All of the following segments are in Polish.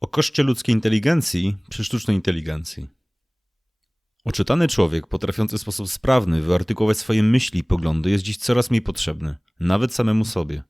O koszcie ludzkiej inteligencji przy sztucznej inteligencji. Oczytany człowiek, potrafiący w sposób sprawny wyartykułować swoje myśli i poglądy, jest dziś coraz mniej potrzebny, nawet samemu sobie.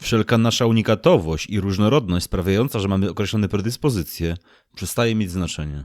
Wszelka nasza unikatowość i różnorodność sprawiająca, że mamy określone predyspozycje, przestaje mieć znaczenie.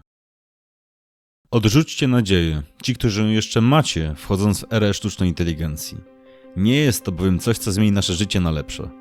Odrzućcie nadzieję, ci, którzy ją jeszcze macie, wchodząc w erę sztucznej inteligencji. Nie jest to bowiem coś, co zmieni nasze życie na lepsze.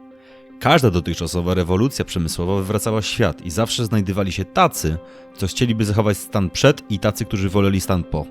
Każda dotychczasowa rewolucja przemysłowa wywracała świat i zawsze znajdywali się tacy, co chcieliby zachować stan przed i tacy, którzy woleli stan po.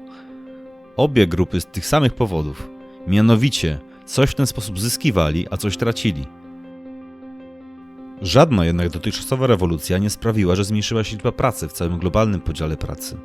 Obie grupy z tych samych powodów. Mianowicie, coś w ten sposób zyskiwali, a coś tracili. Żadna jednak dotychczasowa rewolucja nie sprawiła, że zmniejszyła się liczba pracy w całym globalnym podziale pracy.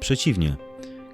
Przeciwnie,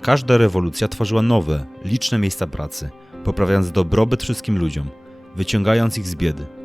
każda rewolucja tworzyła nowe, liczne miejsca pracy, poprawiając dobrobyt wszystkim ludziom, wyciągając ich z biedy.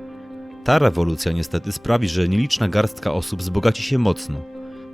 Ta rewolucja niestety sprawi, że nieliczna garstka osób wzbogaci się mocno,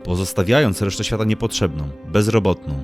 pozostawiając resztę świata niepotrzebną, bezrobotną.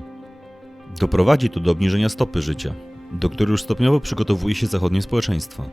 Doprowadzi to do obniżenia stopy życia, do której już stopniowo przygotowuje się zachodnie społeczeństwo.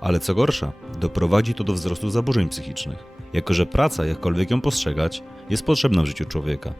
Ale co gorsza, doprowadzi to do wzrostu zaburzeń psychicznych, jako że praca, jakkolwiek ją postrzegać, jest potrzebna w życiu człowieka,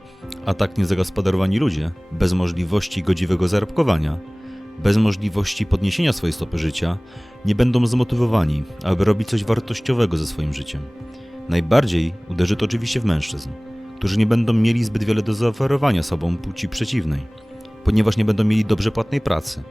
a tak niezagospodarowani ludzie, bez możliwości godziwego zarobkowania, bez możliwości podniesienia swojej stopy życia, nie będą zmotywowani, aby robić coś wartościowego ze swoim życiem. Najbardziej uderzy to oczywiście w mężczyzn, którzy nie będą mieli zbyt wiele do zaoferowania sobą płci przeciwnej, ponieważ nie będą mieli dobrze płatnej pracy.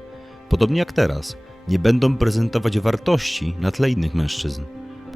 Podobnie jak teraz, nie będą prezentować wartości na tle innych mężczyzn,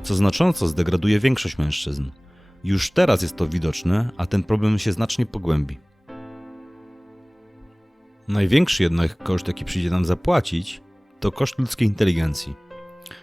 co znacząco zdegraduje większość mężczyzn. Już teraz jest to widoczne, a ten problem się znacznie pogłębi. Największy jednak koszt, jaki przyjdzie nam zapłacić, to koszt ludzkiej inteligencji.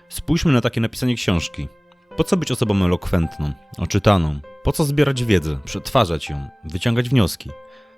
Spójrzmy na takie napisanie książki. Po co być osobą elokwentną, oczytaną? Po co zbierać wiedzę, przetwarzać ją, wyciągać wnioski?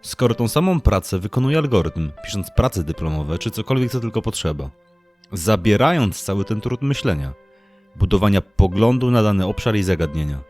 Skoro tą samą pracę wykonuje algorytm, pisząc prace dyplomowe czy cokolwiek co tylko potrzeba. Zabierając cały ten trud myślenia, budowania poglądu na dany obszar i zagadnienia.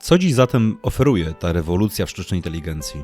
Co dziś zatem oferuje ta rewolucja w sztucznej inteligencji?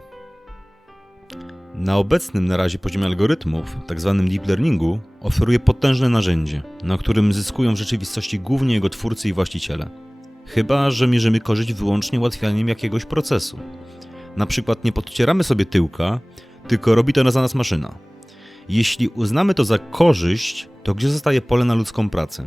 Na obecnym na razie poziomie algorytmów, tzw. deep learningu, oferuje potężne narzędzie, na którym zyskują w rzeczywistości głównie jego twórcy i właściciele. Chyba, że mierzymy korzyść wyłącznie ułatwianiem jakiegoś procesu. Na przykład nie podcieramy sobie tyłka, tylko robi to za nas maszyna. Jeśli uznamy to za korzyść, to gdzie zostaje pole na ludzką pracę?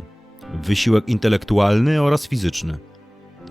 Wysiłek intelektualny oraz fizyczny.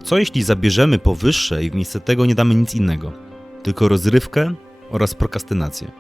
Co jeśli zabierzemy powyższe i w miejsce tego nie damy nic innego? Tylko rozrywkę oraz prokrastynację.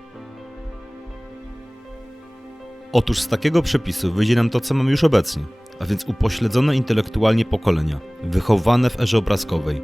Otóż z takiego przepisu wyjdzie nam to, co mamy już obecnie, a więc upośledzone intelektualnie pokolenia, wychowane w erze obrazkowej,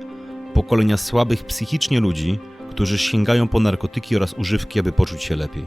pokolenia słabych psychicznie ludzi, którzy sięgają po narkotyki oraz używki, aby poczuć się lepiej.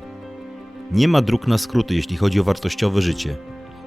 Nie ma dróg na skróty, jeśli chodzi o wartościowe życie.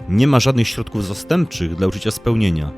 Nie ma żadnych środków zastępczych dla uczucia spełnienia,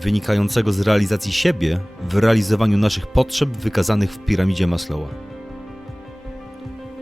wynikającego z realizacji siebie w realizowaniu naszych potrzeb wykazanych w piramidzie Maslowa.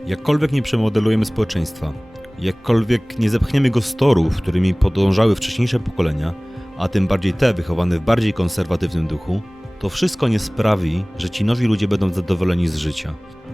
Jakkolwiek nie przemodelujemy społeczeństwa, jakkolwiek nie zepchniemy go z torów, którymi podążały wcześniejsze pokolenia, a tym bardziej te wychowane w bardziej konserwatywnym duchu, to wszystko nie sprawi, że ci nowi ludzie będą zadowoleni z życia,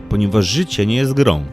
ponieważ życie nie jest grą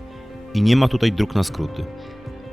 i nie ma tutaj dróg na skróty.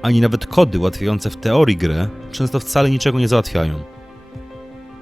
Ani nawet kody ułatwiające w teorii grę często wcale niczego nie załatwiają.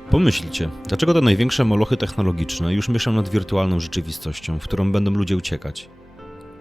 Pomyślcie, dlaczego te największe molochy technologiczne już myślą nad wirtualną rzeczywistością, w którą będą ludzie uciekać?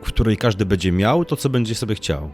W której każdy będzie miał to, co będzie sobie chciał.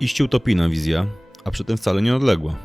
Iście utopijna wizja, a przy tym wcale nieodległa.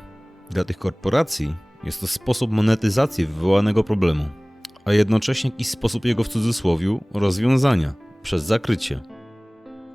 Dla tych korporacji jest to sposób monetyzacji wywołanego problemu, a jednocześnie jakiś sposób jego w cudzysłowiu rozwiązania przez zakrycie.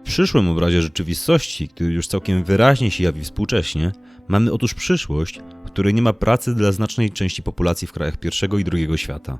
W przyszłym obrazie rzeczywistości, który już całkiem wyraźnie się jawi współcześnie, mamy otóż przyszłość, w której nie ma pracy dla znacznej części populacji w krajach pierwszego i drugiego świata.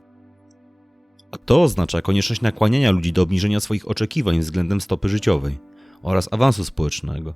A to oznacza konieczność nakłaniania ludzi do obniżenia swoich oczekiwań względem stopy życiowej oraz awansu społecznego.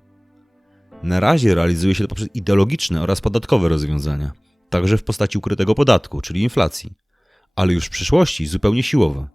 Na razie realizuje się to poprzez ideologiczne oraz podatkowe rozwiązania, także w postaci ukrytego podatku, czyli inflacji, ale już w przyszłości zupełnie siłowe.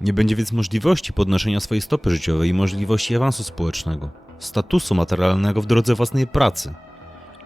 Nie będzie więc możliwości podnoszenia swojej stopy życiowej i możliwości awansu społecznego, statusu materialnego w drodze własnej pracy.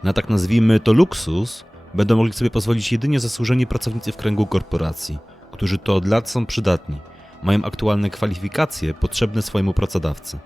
Na tak nazwijmy to luksus, będą mogli sobie pozwolić jedynie zasłużeni pracownicy w kręgu korporacji, którzy to od lat są przydatni, mają aktualne kwalifikacje potrzebne swojemu pracodawcy.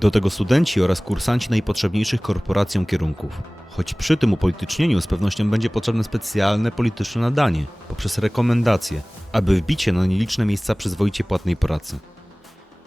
Do tego studenci oraz kursanci najpotrzebniejszych korporacjom kierunków, Choć przy tym upolitycznieniu z pewnością będzie potrzebne specjalne polityczne nadanie poprzez rekomendacje, aby wbić się na nieliczne miejsca przyzwoicie płatnej pracy.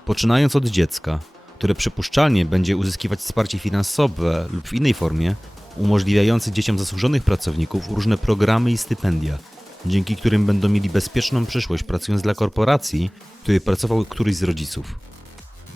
Poczynając od dziecka, które przypuszczalnie będzie uzyskiwać wsparcie finansowe lub w innej formie, umożliwiające dzieciom zasłużonych pracowników różne programy i stypendia, dzięki którym będą mieli bezpieczną przyszłość pracując dla korporacji, w której pracował któryś z rodziców.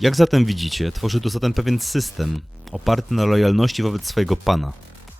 Jak zatem widzicie, tworzy tu zatem pewien system oparty na lojalności wobec swojego pana.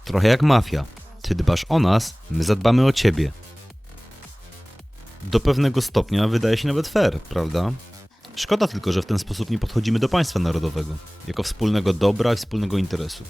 Trochę jak mafia. Ty dbasz o nas, my zadbamy o ciebie. Do pewnego stopnia wydaje się nawet fair, prawda? Szkoda tylko, że w ten sposób nie podchodzimy do państwa narodowego, jako wspólnego dobra i wspólnego interesu.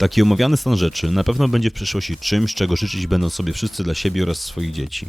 Taki omawiany stan rzeczy na pewno będzie w przyszłości czymś, czego życzyć będą sobie wszyscy dla siebie oraz swoich dzieci.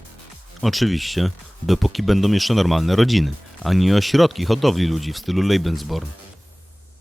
Oczywiście, dopóki będą jeszcze normalne rodziny, a nie ośrodki hodowli ludzi w stylu Lebensborn.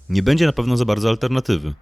Nie będzie na pewno za bardzo alternatywy,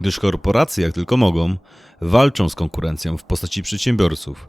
gdyż korporacje, jak tylko mogą, walczą z konkurencją w postaci przedsiębiorców,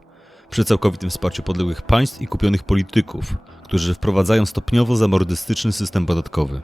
przy całkowitym wsparciu podległych państw i kupionych polityków, którzy wprowadzają stopniowo zamordystyczny system podatkowy,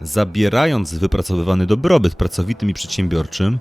zabierając wypracowywany dobrobyt pracowitym i przedsiębiorczym,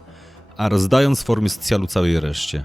a rozdając w formie socjalu całej reszcie,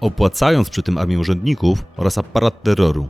opłacając przy tym armię urzędników oraz aparat terroru,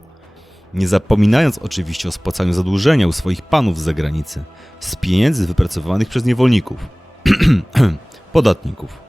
nie zapominając oczywiście o spłacaniu zadłużenia u swoich panów z zagranicy, z pieniędzy wypracowanych przez niewolników, podatników.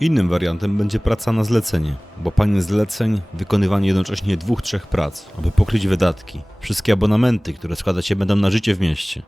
Innym wariantem będzie praca na zlecenie, bo panie zleceń wykonywanie jednocześnie dwóch, trzech prac, aby pokryć wydatki, wszystkie abonamenty, które składać się będą na życie w mieście.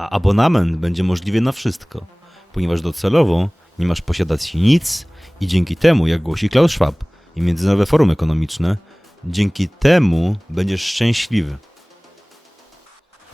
A abonament będzie możliwy na wszystko, ponieważ docelowo nie masz posiadać nic i dzięki temu, jak głosi Klaus Schwab i Międzynarodowe Forum Ekonomiczne, dzięki temu będziesz szczęśliwy.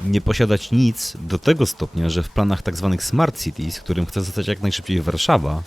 Nie posiadać nic do tego stopnia, że w planach tzw. Smart Cities, którym chce zostać jak najszybciej Warszawa,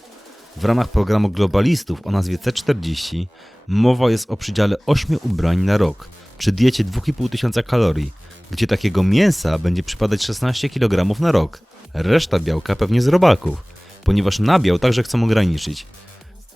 w ramach programu globalistów o nazwie C40 mowa jest o przydziale 8 ubrań na rok, czy diecie 2,5 tysiąca kalorii, gdzie takiego mięsa będzie przypadać 16 kg na rok. Reszta białka pewnie z robaków, ponieważ nabiał także chcą ograniczyć.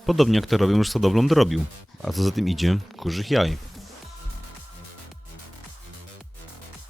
Podobnie jak to robią już z hodowlą drobiu, a co za tym idzie, kurzych jaj.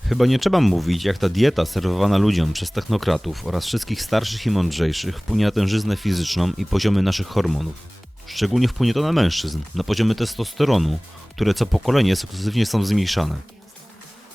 Chyba nie trzeba mówić, jak ta dieta serwowana ludziom przez technokratów oraz wszystkich starszych i mądrzejszych wpłynie na tężyznę fizyczną i poziomy naszych hormonów. Szczególnie wpłynie to na mężczyzn, na poziomy testosteronu, które co pokolenie sukcesywnie są zmniejszane.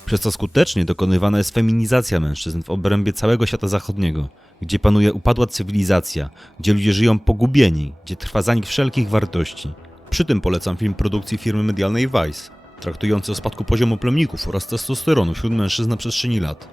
Przez co skutecznie dokonywana jest feminizacja mężczyzn w obrębie całego świata zachodniego, gdzie panuje upadła cywilizacja, gdzie ludzie żyją pogubieni, gdzie trwa zanik wszelkich wartości. Przy tym polecam film produkcji firmy medialnej Vice, traktujący o spadku poziomu plemników oraz testosteronu wśród mężczyzn na przestrzeni lat.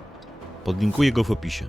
Podlinkuję go w opisie.